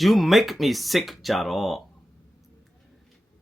you make me sick ကြတော့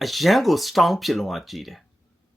အရန်ကို strong ဖြစ်လုံးအောင်ကြည့်တယ်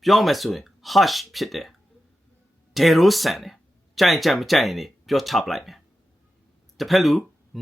ပြောမယ်ဆိုရင် harsh ဖြစ်တယ်ဒယ်ရိုးဆန်တယ်ကြိုင်ကြိုင်မကြိုင်ရင်လေပြောချပလိုက်မယ်တစ်ဖက်လူ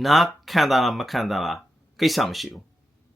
နားခံတာလားမခံတာလားကိစ္စမရှိဘူး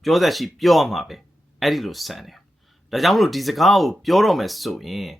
ပြောသက်ရှိပြောရမှာပဲအဲ့ဒီလိုဆန်တယ်ဒါကြောင့်မလို့ဒီစကားကိုပြောတော့မယ်ဆိုရင်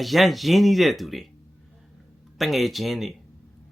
အရန်ရင်းနှီးတဲ့သူတွေတငယ်ချင်းတွေ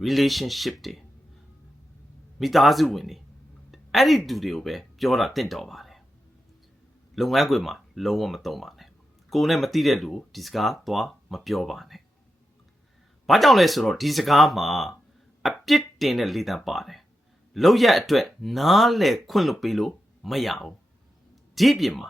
relationship တွေမိသားစုဝင်တွေ အဲ့ဒီသူတွေကိုပဲပြောတာတင့်တော်ပါတယ်လုပ်ငန်းခွင်မှာလုံးဝမသုံးပါနဲ့ကိုယ်နဲ့မသိတဲ့လူကိုဒီစကားသွားမပြောပါနဲ့ဘာကြောင့်လဲဆိုတော့ဒီစကားမှာအပြစ်တင်တဲ့လေတံပါတယ်လောက်ရအတွက်နားလေခွင့်လွတ်ပေးလို့မရဘူးဒီအပြင်မှာ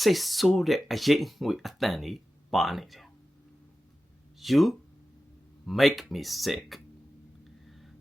စိတ်ဆိုးတဲ့အရေးအငွေအတန်တွေပါနေတယ် you make me sick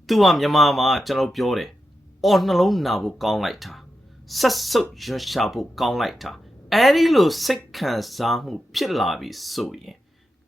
သူကမြန်မာမှာကျွန်တော်ပြောတယ် အော်နှလုံးနာဖို့ကောင်းလိုက်တာဆက်စုပ်ရွှရှာဖို့ကောင်းလိုက်တာအဲ့ဒီလိုစိတ်ခံစားမှုဖြစ်လာပြီဆိုရင်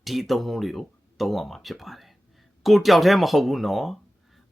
ဒီအသုံးလုံးတွေကိုသုံးရမှာဖြစ်ပါတယ်ကိုတယောက်တည်းမဟုတ်ဘူးနော်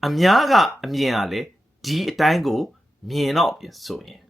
အများကအမြင်ကလည်းဒီအတိုင်းကို မြင်တော့ပြင်ဆိုရင်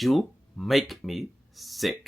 you make me sick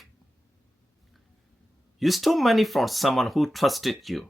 you stole money from someone who trusted you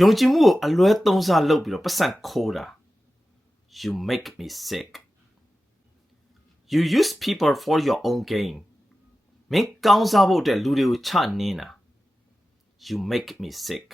ယုံကြည်မှုကိုအလွဲသုံးစားလုပ်ပြီးတော့ပတ်စံခိုးတာ you make me sick you use people for your own gain မင်းကောင်းစားဖို့အတွက်လူတွေကိုချနင်းတာ you make me sick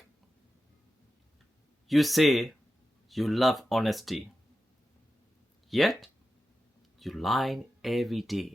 you say you love honesty yet you lie every day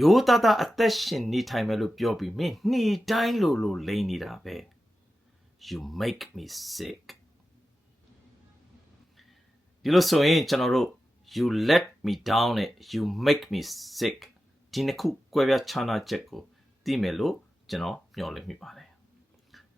ရိုးသားသားအသက်ရှင်နေထိုင်မယ်လို့ပြောပြီးမင်းနှီးတိုင်းလို့လို့လိမ့်နေတာပဲ you make me sick ဒီလိုဆိုရင်ကျွန်တော်တို့ you let me down နဲ့ you make me sick ဒီနှစ်ခုကွဲပြားခြားနာချက်ကိုသိမယ်လို့ကျွန်တော်မျှော်လင့်မိပါတယ်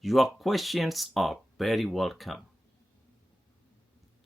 your questions are very welcome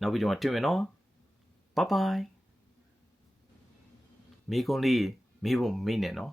နောက်ဗီဒီယိုမှာတွေ့မယ်နော် bye bye မိကုန်းလေးမေးဖို့မေးနေနော်